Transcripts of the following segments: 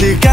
she got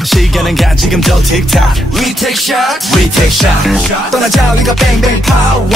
가 지금도 틱탁. We take shots. We take shots. 떠나자 우리가 뱅뱅 파워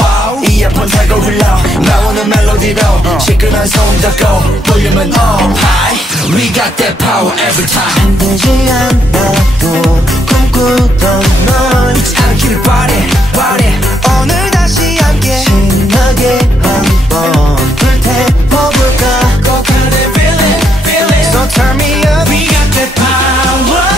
이어폰 달고 흘러. 나오는 멜로디로 시끄러운 손 잡고 볼륨은 up high. We got that power every time. 되지 않아도 꿈꾸던 널 잊지 않기를 바래 바래 오늘 다시 함께 신나게 한번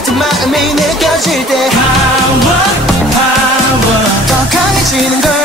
같은 마음이 느껴질 때. 더 power. power 강해지는 걸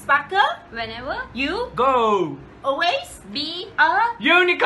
Sparkle, Whenever you Go always be a Unicorn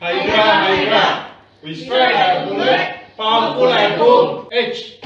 Hydra, Hydra. We spread our bullet, powerful like boom. H.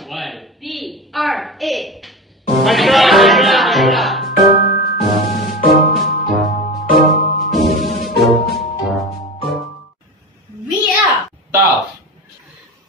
B R A. Hydra, Hydra, Hydra.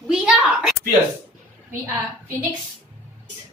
We are. Fierce. We are Phoenix.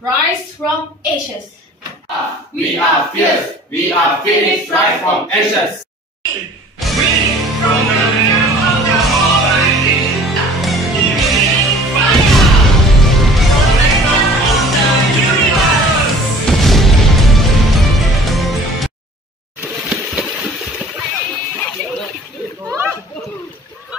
Rise from ashes. We are fierce. We are phoenix Rise from ashes. Three.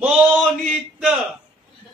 Monitor。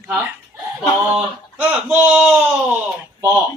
啊。More。啊，More。More。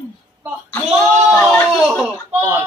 More。More。More。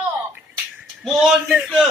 Monitor。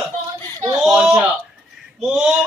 Monitor。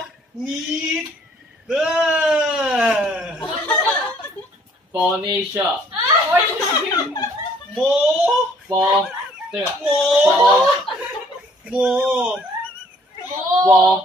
Furniture。More. More. 对吧？More. More. More.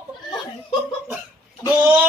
More.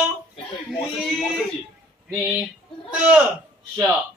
摸自己摸自己。你的手